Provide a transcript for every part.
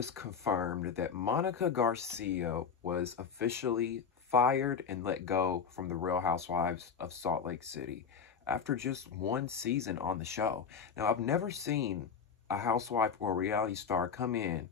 was confirmed that Monica Garcia was officially fired and let go from the Real Housewives of Salt Lake City after just one season on the show. Now, I've never seen a housewife or a reality star come in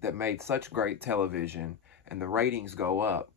that made such great television and the ratings go up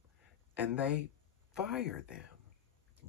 and they fired them.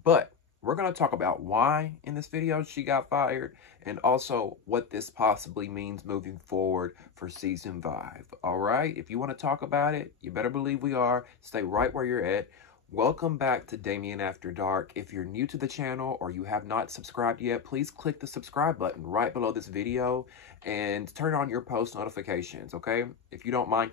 But we're going to talk about why in this video she got fired and also what this possibly means moving forward for season five. All right, if you want to talk about it, you better believe we are. Stay right where you're at. Welcome back to Damieon After Dark. If you're new to the channel or you have not subscribed yet, please click the subscribe button right below this video and turn on your post notifications, okay? If you don't mind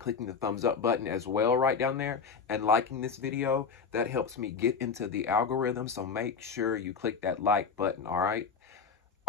clicking the thumbs up button as well right down there and liking this video, that helps me get into the algorithm, so make sure you click that like button, all right?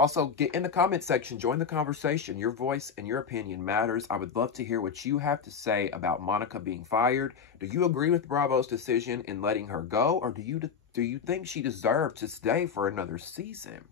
Also, get in the comment section, join the conversation. Your voice and your opinion matters. I would love to hear what you have to say about Monica being fired. Do you agree with Bravo's decision in letting her go, or do you do you think she deserved to stay for another season?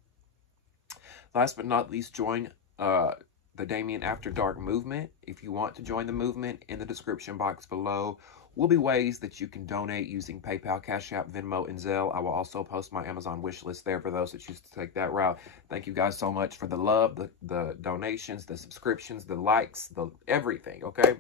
Last but not least, join uh, the Damieon After Dark movement. If you want to join the movement, in the description box below will be ways that you can donate using PayPal, Cash App, Venmo, and Zelle. I will also post my Amazon wish list there for those that choose to take that route. Thank you guys so much for the love, the, the donations, the subscriptions, the likes, the everything, okay?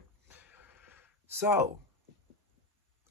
So,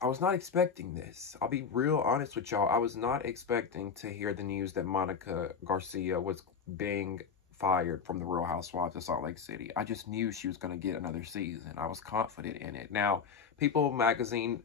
I was not expecting this. I'll be real honest with y'all. I was not expecting to hear the news that Monica Garcia was being fired from the Real Housewives of Salt Lake City. I just knew she was going to get another season. I was confident in it. Now, People magazine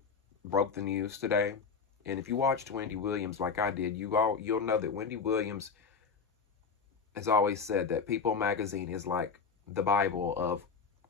broke the news today. And if you watched Wendy Williams like I did, you all you'll know that Wendy Williams has always said that People magazine is like the Bible of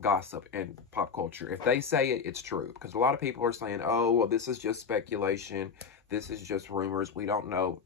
gossip and pop culture. If they say it, it's true. Because a lot of people are saying, oh, well, this is just speculation. This is just rumors. We don't know.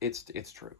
It's it's true.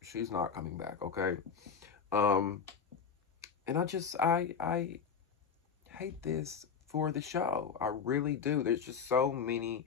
She's not coming back, okay? Um and I just I I hate this for the show. I really do. There's just so many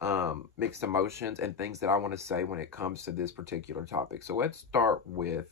um, mixed emotions and things that I want to say when it comes to this particular topic. So let's start with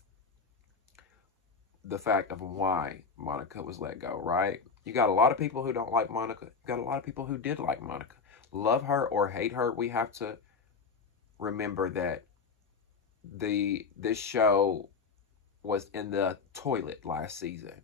the fact of why Monica was let go, right? You got a lot of people who don't like Monica. You got a lot of people who did like Monica. Love her or hate her, we have to remember that the this show was in the toilet last season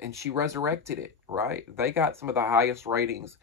and she resurrected it, right? They got some of the highest ratings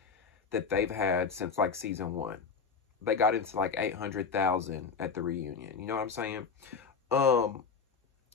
that they've had since like season one. They got into like 800,000 at the reunion. You know what I'm saying? Um,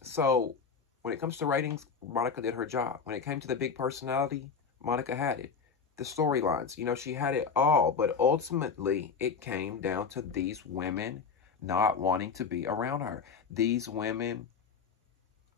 so when it comes to ratings, Monica did her job. When it came to the big personality, Monica had it. The storylines, you know, she had it all. But ultimately, it came down to these women not wanting to be around her. These women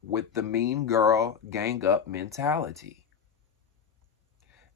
with the mean girl gang up mentality.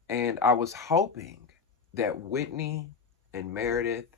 And I was hoping that Whitney and Meredith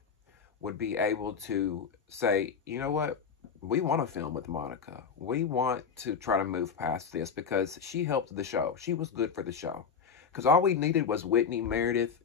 would be able to say, you know what? We want to film with Monica. We want to try to move past this because she helped the show. She was good for the show. Because all we needed was Whitney, Meredith,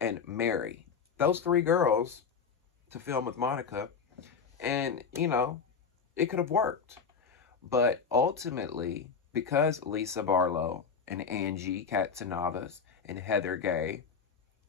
and Mary. Those three girls to film with Monica. And, you know, it could have worked. But ultimately, because Lisa Barlow and Angie Katsanevas and Heather Gay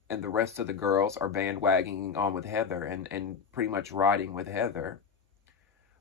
and the rest of the girls are bandwagoning on with Heather and, and pretty much riding with Heather,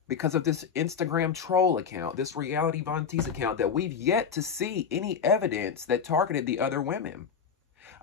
because of this Instagram troll account, this reality Von Tease account that we've yet to see any evidence that targeted the other women.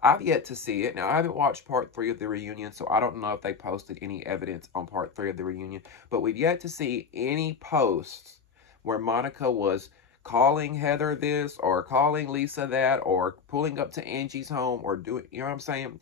I've yet to see it. Now, I haven't watched part three of the reunion, so I don't know if they posted any evidence on part three of the reunion, but we've yet to see any posts where Monica was calling Heather this or calling Lisa that or pulling up to Angie's home or doing, you know what I'm saying?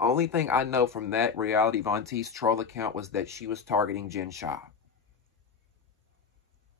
Only thing I know from that reality Von Tease troll account was that she was targeting Jen Shah.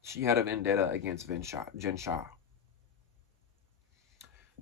She had a vendetta against Jen Shah. Jen Shah.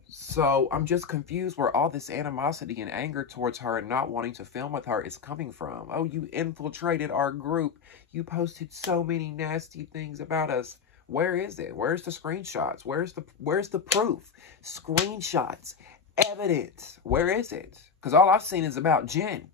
So I'm just confused where all this animosity and anger towards her and not wanting to film with her is coming from. Oh, you infiltrated our group. You posted so many nasty things about us. Where is it? Where's the screenshots? Where's the where's the proof? Screenshots, evidence. Where is it? Because all I've seen is about Jen.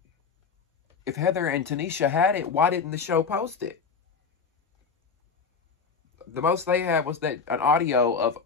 If Heather and Tanisha had it, why didn't the show post it? The most they had was that an audio of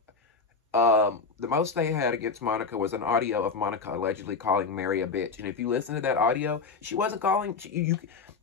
um, the most they had against Monica was an audio of Monica allegedly calling Mary a bitch. And if you listen to that audio, she wasn't calling, you,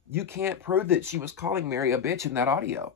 you can't prove that she was calling Mary a bitch in that audio.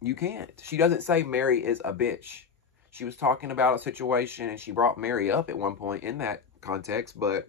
You can't. She doesn't say Mary is a bitch. She was talking about a situation and she brought Mary up at one point in that context, but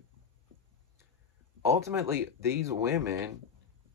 ultimately, these women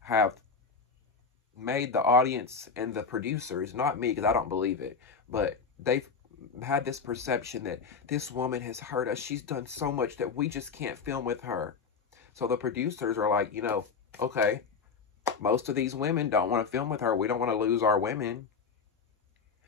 have made the audience and the producers, not me because I don't believe it, but they've had this perception that this woman has hurt us. She's done so much that we just can't film with her. So the producers are like, you know, okay, most of these women don't want to film with her. We don't want to lose our women.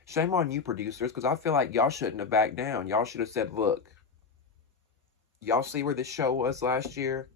Shame on you, producers, because I feel like y'all shouldn't have backed down. Y'all should have said, look, y'all see where this show was last year?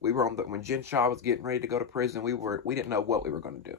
We were on the, when Jen Shah was getting ready to go to prison, we were, we didn't know what we were going to do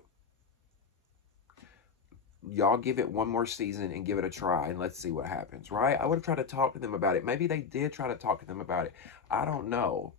y'all give it one more season and give it a try and let's see what happens, right? I would have tried to talk to them about it. Maybe they did try to talk to them about it. I don't know.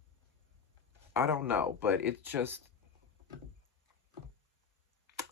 I don't know, but it's just,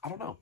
I don't know.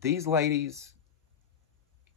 These ladies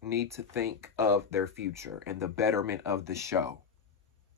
need to think of their future and the betterment of the show.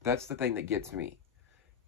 That's the thing that gets me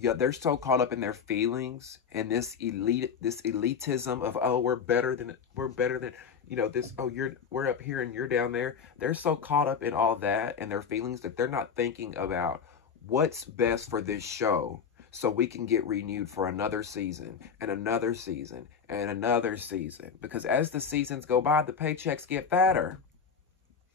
yeah, they're so caught up in their feelings and this elite, this elitism of oh, we're better than we're better than you know this. Oh, you're we're up here and you're down there. They're so caught up in all that and their feelings that they're not thinking about what's best for this show so we can get renewed for another season and another season and another season. Because as the seasons go by, the paychecks get fatter.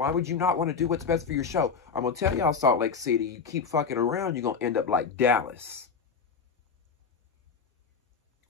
Why would you not want to do what's best for your show? I'm going to tell y'all, Salt Lake City, you keep fucking around, you're going to end up like Dallas.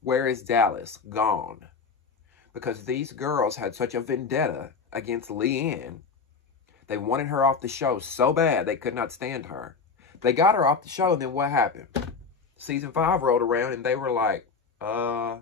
Where is Dallas? Gone. Because these girls had such a vendetta against LeeAnne. They wanted her off the show so bad they could not stand her. They got her off the show, and then what happened? Season 5 rolled around, and they were like, uh,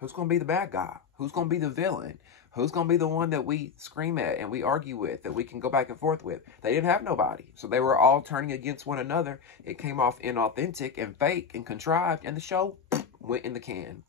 who's going to be the bad guy? Who's going to be the villain? Who's going to be the one that we scream at and we argue with, that we can go back and forth with? They didn't have nobody. So they were all turning against one another. It came off inauthentic and fake and contrived, and the show went in the can.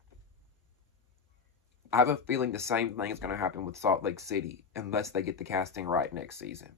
I have a feeling the same thing is going to happen with Salt Lake City unless they get the casting right next season.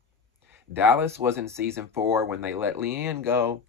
Dallas was in season four when they let LeeAnne go.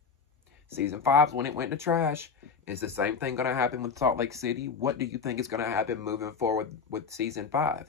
Season five's when it went to trash. Is the same thing going to happen with Salt Lake City? What do you think is going to happen moving forward with season five?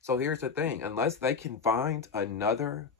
So here's the thing unless they can find another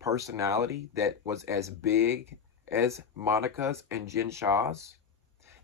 personality that was as big as Monica's and Jen Shah's,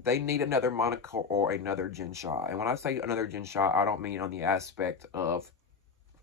they need another Monica or another Jen Shah. And when I say another Jen Shah, I don't mean on the aspect of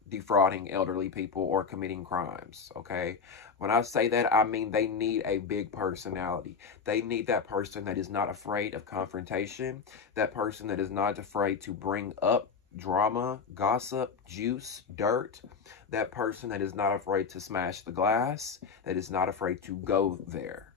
defrauding elderly people or committing crimes, okay? When I say that, I mean they need a big personality. They need that person that is not afraid of confrontation, that person that is not afraid to bring up drama, gossip, juice, dirt, that person that is not afraid to smash the glass, that is not afraid to go there.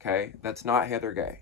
Okay? That's not Heather Gay.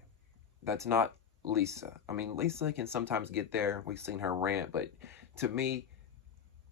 That's not Lisa. I mean, Lisa can sometimes get there. We've seen her rant, but to me,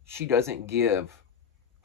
she doesn't give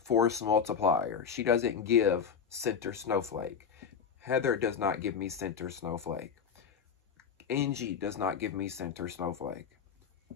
force multiplier. She doesn't give center snowflake. Heather does not give me center snowflake. Angie does not give me center snowflake.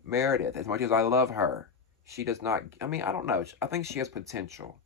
Meredith, as much as I love her, she does not. I mean, I don't know. I think she has potential.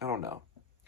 I don't know.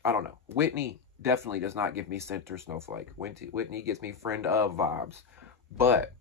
I don't know. Whitney definitely does not give me center snowflake. Whitney, Whitney gives me friend of vibes. But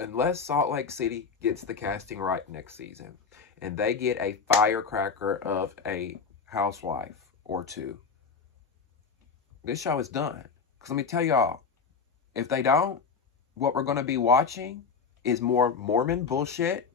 unless Salt Lake City gets the casting right next season and they get a firecracker of a housewife or two, this show is done. Because let me tell y'all, if they don't, what we're going to be watching is more Mormon bullshit,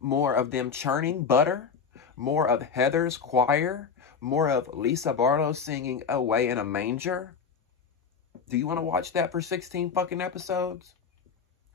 more of them churning butter, more of Heather's choir, more of Lisa Barlow singing Away in a Manger. Do you want to watch that for 16 fucking episodes?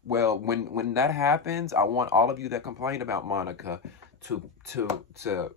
Well, when when that happens, I want all of you that complain about Monica to to to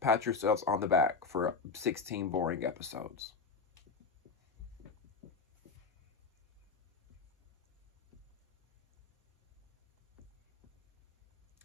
pat yourselves on the back for 16 boring episodes.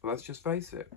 Let's just face it.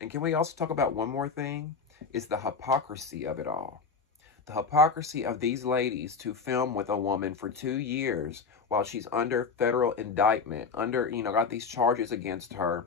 And can we also talk about one more thing? Is the hypocrisy of it all. The hypocrisy of these ladies to film with a woman for two years while she's under federal indictment, under, you know, got these charges against her,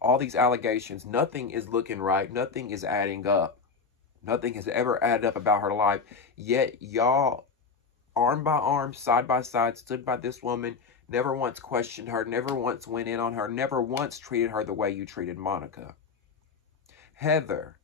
all these allegations, nothing is looking right, nothing is adding up. Nothing has ever added up about her life. Yet y'all, arm by arm, side by side, stood by this woman, never once questioned her, never once went in on her, never once treated her the way you treated Monica. Heather,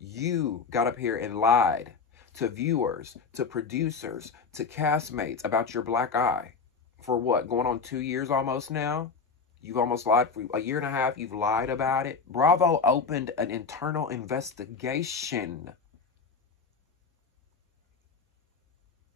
you got up here and lied to viewers, to producers, to castmates about your black eye. For what? Going on two years almost now? You've almost lied for a year and a half. You've lied about it. Bravo opened an internal investigation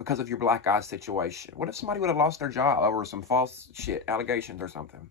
because of your black eye situation. What if somebody would have lost their job over some false shit, allegations or something?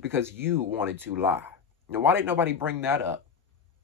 Because you wanted to lie. Now, why didn't nobody bring that up?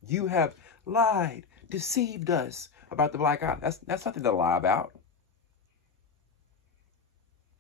You have lied, deceived us about the black eye. That's that's nothing to lie about.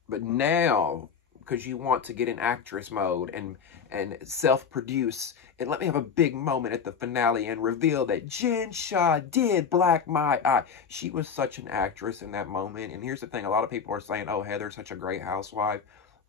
But now, because you want to get in actress mode and and self-produce and let me have a big moment at the finale and reveal that Jen Shah did black my eye. She was such an actress in that moment. And here's the thing, a lot of people are saying, oh, Heather's such a great housewife.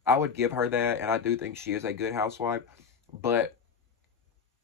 I would give her that, and I do think she is a good housewife. But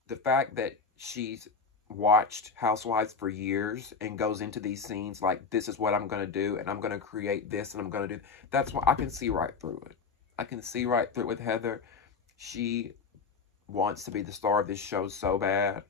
the fact that she's watched Housewives for years and goes into these scenes like this is what I'm going to do and I'm going to create this and I'm going to do that's what I can see right through it. I can see right through it with Heather. She wants to be the star of this show so bad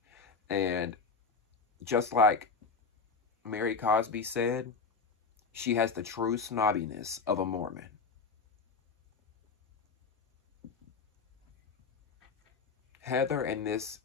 and just like Mary Cosby said, she has the true snobbiness of a Mormon. Heather and this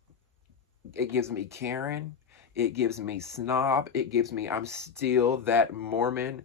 it gives me Karen. It gives me snob. It gives me, I'm still that Mormon.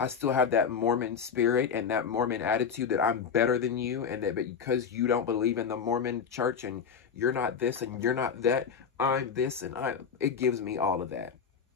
I still have that Mormon spirit and that Mormon attitude that I'm better than you. And that because you don't believe in the Mormon church and you're not this and you're not that, I'm this and I, it gives me all of that.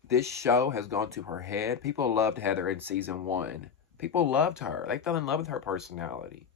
This show has gone to her head. People loved Heather in season one. People loved her. They fell in love with her personality.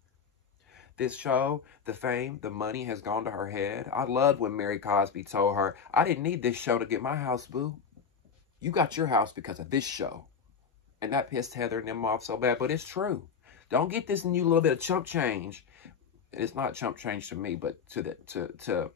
This show, the fame, the money has gone to her head. I loved when Mary Cosby told her, I didn't need this show to get my house, boo. You got your house because of this show. And that pissed Heather and them off so bad, but it's true. Don't get this new little bit of chump change. It's not chump change to me, but to the to to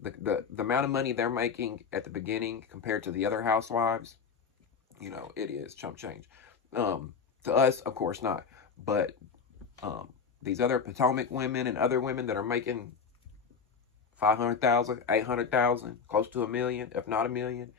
the, the the amount of money they're making at the beginning compared to the other housewives, you know, it is chump change. Um, to us, of course not. But um, these other Potomac women and other women that are making 500,000, 800,000, close to a million, if not a million,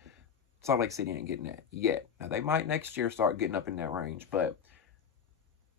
Salt Lake City ain't getting that yet. Now, they might next year start getting up in that range, but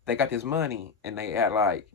they got this money and they act like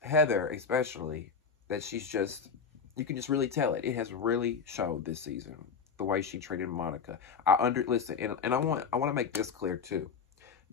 Heather, especially, that she's just, you can just really tell it. It has really showed this season the way she treated Monica. I under, listen, and, and I want, I want to make this clear too.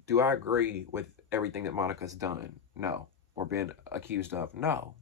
Do I agree with everything that Monica's done? No or been accused of. No.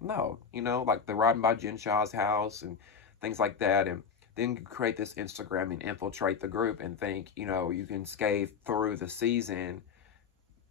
No. You know, like the riding by Jen Shah's house and things like that. And then create this Instagram and infiltrate the group and think, you know, you can skate through the season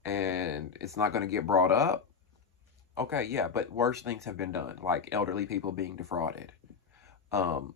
and it's not going to get brought up. Okay, yeah, but worse things have been done, like elderly people being defrauded. Um,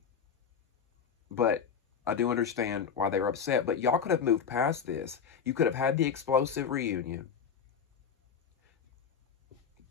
but I do understand why they were upset, but y'all could have moved past this. You could have had the explosive reunion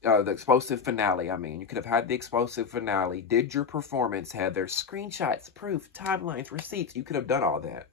uh, the explosive finale. I mean, you could have had the explosive finale, did your performance, had their screenshots, proof, timelines, receipts. You could have done all that.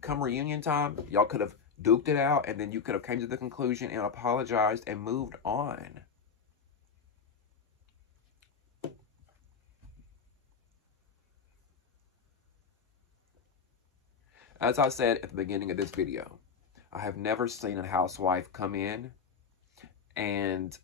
Come reunion time, y'all could have duped it out, and then you could have came to the conclusion and apologized and moved on. As I said at the beginning of this video, I have never seen a housewife come in and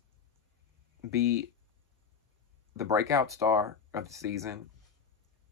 be the breakout star of the season.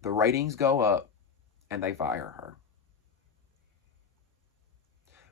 The ratings go up and they fire her.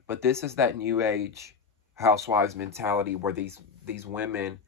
But this is that new age housewives mentality where these these women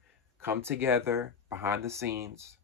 come together behind the scenes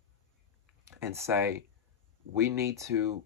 and say, we need to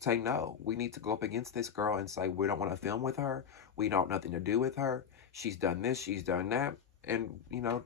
say no. We need to go up against this girl and say we don't want to film with her. We don't nothing to do with her. She's done this, she's done that. And, you know,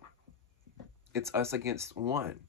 it's us against one.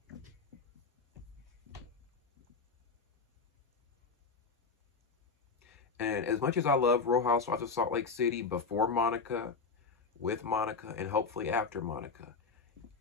And as much as I love Real Housewives of Salt Lake City before Monica, with Monica, and hopefully after Monica,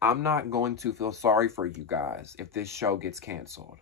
I'm not going to feel sorry for you guys if this show gets canceled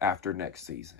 after next season.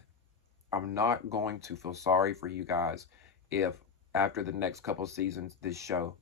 I'm not going to feel sorry for you guys if after the next couple seasons this show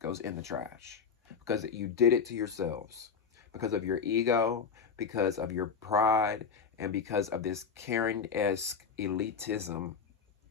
goes in the trash because you did it to yourselves because of your ego, because of your pride, and because of this Karen-esque elitism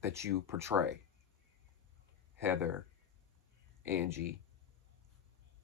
that you portray. Heather, Angie,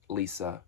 Lisa,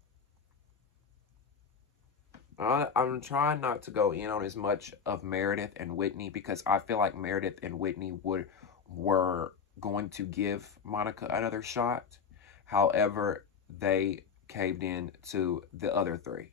uh, I'm trying not to go in on as much of Meredith and Whitney because I feel like Meredith and Whitney would were going to give Monica another shot. However, they caved in to the other three.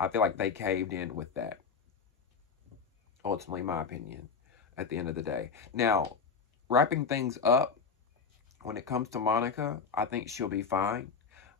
I feel like they caved in with that. Ultimately, my opinion at the end of the day. Now, wrapping things up, when it comes to Monica, I think she'll be fine.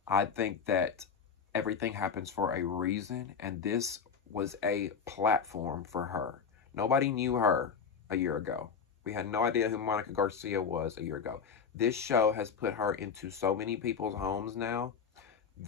I think that everything happens for a reason, and this was a platform for her. Nobody knew her a year ago. We had no idea who Monica Garcia was a year ago. This show has put her into so many people's homes now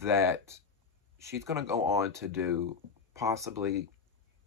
that she's going to go on to do possibly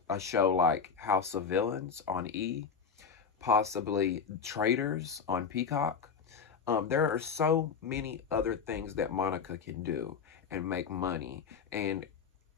a show like House of Villains on E, possibly Traitors on Peacock. Um, there are so many other things that Monica can do and make money and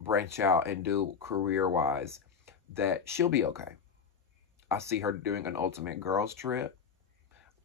branch out and do career wise that she'll be okay. I see her doing an ultimate girls trip.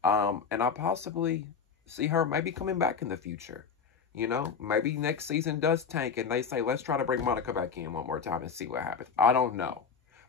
Um, and I possibly see her maybe coming back in the future. You know, maybe next season does tank and they say, let's try to bring Monica back in one more time and see what happens. I don't know.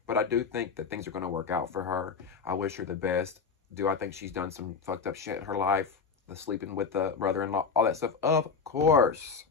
But I do think that things are going to work out for her. I wish her the best. Do I think she's done some fucked up shit in her life? The sleeping with the brother-in-law, all that stuff? Of course.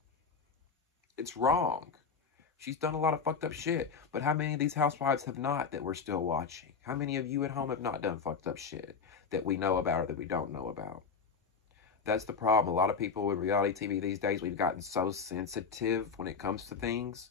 It's wrong. She's done a lot of fucked up shit. But how many of these housewives have not that we're still watching? How many of you at home have not done fucked up shit that we know about or that we don't know about? That's the problem. A lot of people with reality TV these days, we've gotten so sensitive when it comes to things.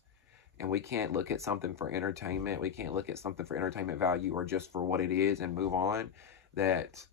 And we can't look at something for entertainment. We can't look at something for entertainment value or just for what it is and move on. That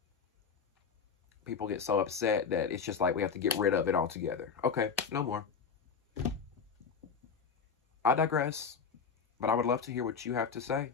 people get so upset that it's just like we have to get rid of it altogether. Okay, no more. I digress, but I would love to hear what you have to say.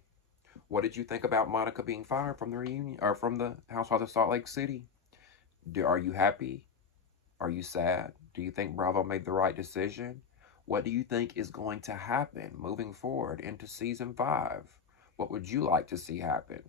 What did you think about Monica being fired from the reunion or from the Housewives of Salt Lake City? Do, are you happy? Are you sad? Do you think Bravo made the right decision? What do you think is going to happen moving forward into season five? What would you like to see happen?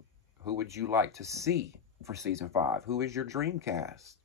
Who would you like to see for season five? Who is your dream cast?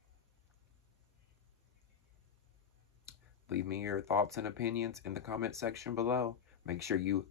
Leave me your thoughts and opinions in the comment section below. Make sure you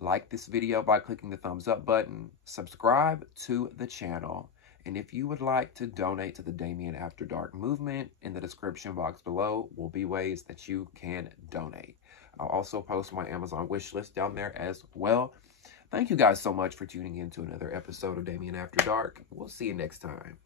like this video by clicking the thumbs up button, subscribe to the channel, and if you would like to donate to the Damieon After Dark movement, in the description box below will be ways that you can donate. I'll also post my Amazon wish list down there as well. Thank you guys so much for tuning in to another episode of Damieon After Dark. We'll see you next time.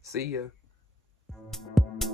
See ya.